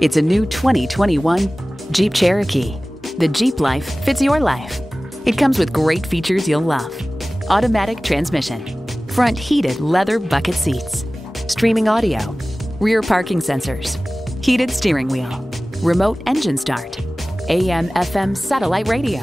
It's a new 2021 Jeep Cherokee. The Jeep life fits your life. It comes with great features you'll love. Automatic transmission, front heated leather bucket seats, streaming audio, rear parking sensors, heated steering wheel, remote engine start, AM FM satellite radio,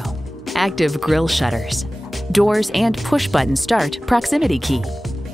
active grille shutters, doors and push button start proximity key,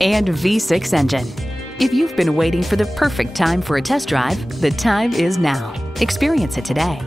and V6 engine. If you've been waiting for the perfect time for a test drive, the time is now. Experience it today.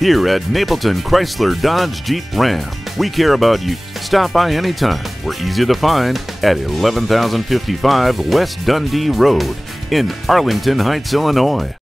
Here at Napleton Chrysler Dodge Jeep Ram, we care about you. Stop by anytime. We're easy to find at 11055 West Dundee Road in Arlington Heights, Illinois.